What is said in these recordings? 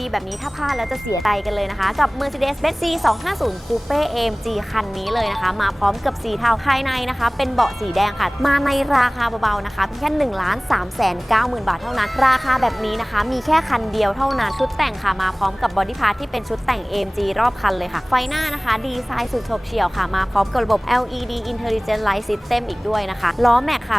ดีๆ แบบนี้ถ้าพลาดแล้วจะเสียใจกันเลยนะคะ กับ Mercedes-Benz C250 Coupe AMG คันนี้เลยนะคะ มาพร้อมกับสีเทาภายในนะคะ เป็นเบาะสีแดงค่ะ มาในราคาเบาๆนะคะเพียงแค่1ล้าน3แสน9หมื่นบาทเท่านั้น ราคาแบบนี้นะคะ มีแค่คันเดียวเท่านั้น ชุดแต่งค่ะมาพร้อมกับบอดี้พาร์ทที่เป็นชุดแต่ง AMG รอบคันเลยค่ะ ไฟหน้านะคะ ดีไซน์สุดโฉบเฉี่ยวค่ะ มาพร้อมกับระบบ LED Intelligent Light System อีกด้วยนะคะ ล้อแม็กค่ะ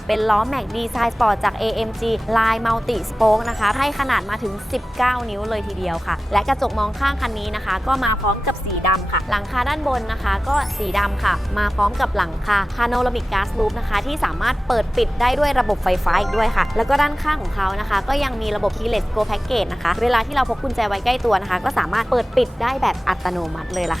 เป็นล้อแม็กดีไซน์สปอร์ตจาก AMG ลาย Multi Spoke นะคะ ให้ขนาดมาถึง 19 นิ้วเลยทีเดียวค่ะ และกระจกมองข้างคันนี้นะคะ ก็มาพร้อมกับสีดำค่ะ หลังคาด้านบนนะคะ ก็สีดำค่ะ มาพร้อมกับหลังคาพาโนรามิกกาสลูปนะคะที่สามารถเปิดปิดได้ด้วยระบบไฟฟ้าอีกด้วยค่ะ แล้วก็ด้านข้างของเขานะคะ ก็ยังมีระบบ Keyless Go Package นะคะ เวลาที่เราพกกุญแจไว้ใกล้ตัวนะคะ ก็สามารถเปิดปิดได้แบบอัตโนมัติเลยล่ะ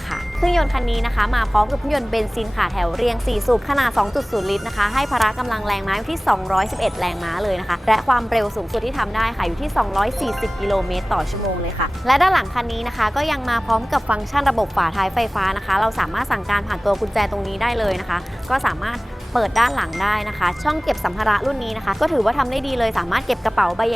ค่ะ เครื่องยนต์คันนี้นะคะ มาพร้อมกับเครื่องยนต์เบนซินค่ะแถวเรียง 4 สูบขนาด 2.0 ลิตรนะคะ ให้พละกำลังแรงม้าอยู่ที่ 211 แรงม้าเลยนะคะ และความเร็วสูงสุดที่ทำได้ค่ะอยู่ที่ 240 กิโลเมตรต่อชั่วโมงเลยค่ะ และด้านหลังคันนี้นะคะ ก็ยังมาพร้อมกับฟังก์ชันระบบฝาท้ายไฟฟ้านะคะ เราสามารถสั่งการผ่านตัวกุญแจตรงนี้ได้เลยนะคะ ก็สามารถ เปิดด้านหลังได้นะคะ ช่องเก็บสัมภาระรุ่นนี้นะคะ ก็ถือว่าทำได้ดีเลยสามารถเก็บกระเป๋าใบใ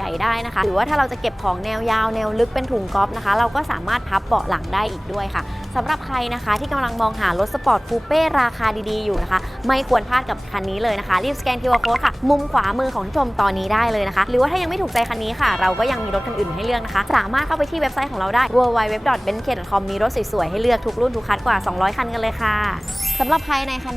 หญ่ ๆได้นะคะ หรือว่าถ้าเราจะเก็บของแนวยาวแนวลึกเป็นถุงก๊อฟนะคะ เราก็สามารถพับเบาะหลังได้อีกด้วยค่ะสำหรับใครนะคะที่กำลังมองหารถสปอร์ตคูเป้ราคาดีๆอยู่นะคะ ไม่ควรพลาดกับคันนี้เลยนะคะ รีบสแกน QR Code ค่ะ มุมขวามือของที่ชมตอนนี้ได้เลยนะคะ หรือว่าถ้ายังไม่ถูกใจคันนี้ค่ะ เราก็ยังมีรถคันอื่นให้เลือกนะคะ สามารถเข้าไปที่เว็บไซต์ของเราได้ www.benz.com มีรถสวยๆให้เลือกทุกรุ่นทุกคันกว่า 200 คันกันเลยค่ะ สำหรับภายในคัน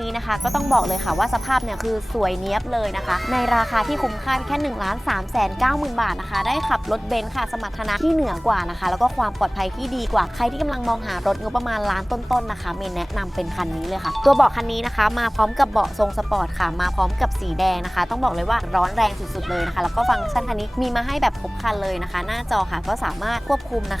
นี้นะคะ ก็ต้องบอกเลยค่ะว่าสภาพเนี่ยคือสวยเนี้ยบเลยนะคะ ในราคาที่คุ้มค่าแค่1นึ่งล้านสามแสนเก้าหมื่นบาทนะคะ ได้ขับรถเบนซ์ค่ะ สมรรถนะที่เหนือกว่านะคะ แล้วก็ความปลอดภัยที่ดีกว่าใครที่กำลังมองหารถงบประมาณล้านต้นๆนะคะเมนแนะนำเป็นคันนี้เลยค่ะ ตัวเบาะคันนี้นะคะ มาพร้อมกับเบาะทรงสปอร์ตค่ะ มาพร้อมกับสีแดงนะคะ ต้องบอกเลยว่าร้อนแรงสุดๆเลยนะคะ แล้วก็ฟังก์ชันคันนี้มีมาให้แบบครบคันเลยนะคะ หน้าจอค่ะก็สามารถควบคุมนะ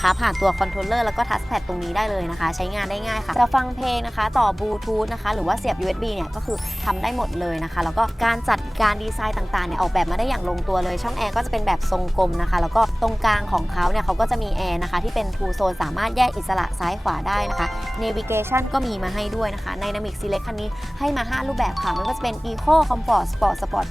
คะ ผ่านตัวคอนโทรลเลอร์แล้วก็ทัชแพดตรงนี้ได้เลยนะคะ ใช้งานได้ง่ายค่ะจะฟังเพลงนะคะ ต่อบลูทูธนะคะ หรือว่าเสียบ USB เนี่ยก็คือทำได้หมดเลยนะคะ แล้วก็การจัดการดีไซน์ต่างๆเนี่ยออกแบบมาได้อย่างลงตัวเลย ช่องแอร์ก็จะเป็นแบบทรงกลมนะคะ แล้วก็ตรงกลางของเขาเนี่ยเขาก็จะมีแอร์นะคะ ที่เป็นทูโซนสามารถแยกอิสระซ้ายขวาได้นะคะ Navigation ก็มีมาให้ด้วยนะคะ Dynamic Select คันนี้ให้มา 5 รูปแบบค่ะไม่ว่าจะเป็น Eco Comfort Sport Sport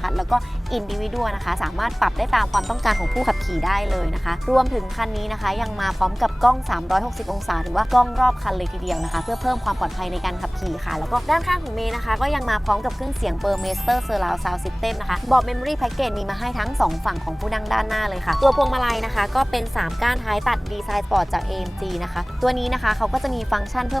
Plus แล้วก็ Individual นะคะ สามารถปรับได้ตามความต้องการของผู้ขับขี่ได้เลยนะคะ รวมถึงคันนี้นะคะ ยังมาพร้อมกับกล้อง 360 องศา หรือว่ากล้องรอบคันเลยทีเดียวนะคะ เพื่อเพิ่มความปลอดภัยในการขับขี่ค่ะแล้วก็ด้านข้างของเมย์นะคะ ก็ยังมาพร้อมกับเครื่องเสียง b u r m e s t e r Surround Sound System นะคะเบาะ Memory Package มีมาให้ทั้ง 2 ฝั่งของผู้นั่งด้านหน้าเลยค่ะ ตัวพวงมาลัยนะคะ ก็เป็น 3 ก้านท้ายตัดดีไซน์สปอร์ตจาก AMG นะคะ ตัวนี้นะคะเขาก็จะมีฟังก์ชันเพิ่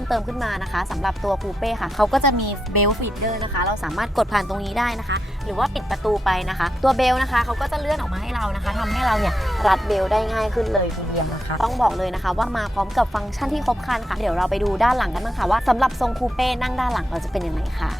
มเติมขึ้นมานะคะสำหรับตัวคูเป้ค่ะเขาก็จะมีเบลฟีดเดอร์นะคะ เราสามารถกดผ่านตรงนี้ได้นะคะ หรือว่าปิดประตูไปนะคะ ตัวเบลนะคะเขาก็จะเลื่อนออกมาให้เรานะคะทำให้เราเนี่ย รัดเบลได้ง่ายขึ้นเลยทีเดียวนะคะ ต้องบอกเลยนะคะ ว่ามาพร้อมกับฟังก์ชันที่ครบครันค่ะ เดี๋ยวเราไปดูด้านหลังกันบ้างค่ะว่าสำหรับทรงคูเป้นั่งด้านหลังเราจะเป็นยังไงค่ะ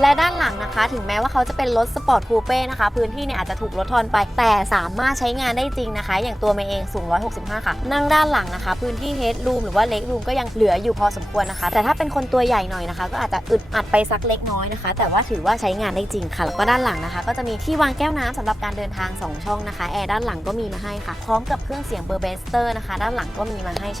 และด้านหลังนะคะ ถึงแม้ว่าเขาจะเป็นรถสปอร์ตคูเป้นะคะ พื้นที่เนี่ยอาจจะถูกลดทอนไป แต่สามารถใช้งานได้จริงนะคะ อย่างตัวเมย์เองสูง 165 ค่ะ นั่งด้านหลังนะคะ พื้นที่เฮดรูมหรือว่าเล็กรูมก็ยังเหลืออยู่พอสมควรนะคะ แต่ถ้าเป็นคนตัวใหญ่หน่อยนะคะ ก็อาจจะอึดอัดไปสักเล็กน้อยนะคะ แต่ว่าถือว่าใช้งานได้จริงค่ะ แล้วก็ด้านหลังนะคะ ก็จะมีที่วางแก้วน้ำสำหรับการเดินทาง 2 ช่องนะคะ แอร์ด้านหลังก็มีมาให้ค่ะ พร้อมกับเครื่องเสียงเบอร์เบสเตอร์นะคะ ด้านหลังก็มีมาให้เ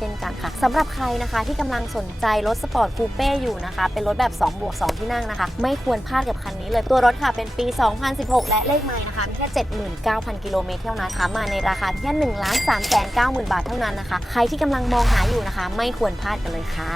ช่นกันค่ะสำหรับใครนะคะที่กำลังสนใจรถสปอร์ตคูเป้อยู่นะคะ เป็นรถแบบ2บวก2ที่นั่งนะคะไม่ควรพลาดกับคันนี้เลยตัวรถค่ะเป็นปี 2016 และเลขไมล์นะคะมีแค่ 79,000 กิโลเมตรเท่านั้นค่ะมาในราคาเพียงแค่1ล้าน3 9 0 0 0 บาทเท่านั้นนะคะ ใครที่กำลังมองหาอยู่นะคะ ไม่ควรพลาดกันเลยค่ะ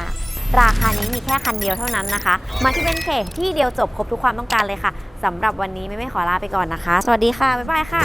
ราคานี้มีแค่คันเดียวเท่านั้นนะคะ มาที่เบนเคที่เดียวจบครบทุกความต้องการเลยค่ะสำหรับวันนี้ไม่ไม่ขอลาไปก่อนนะคะ สวัสดีค่ะ บ๊ายบายค่ะ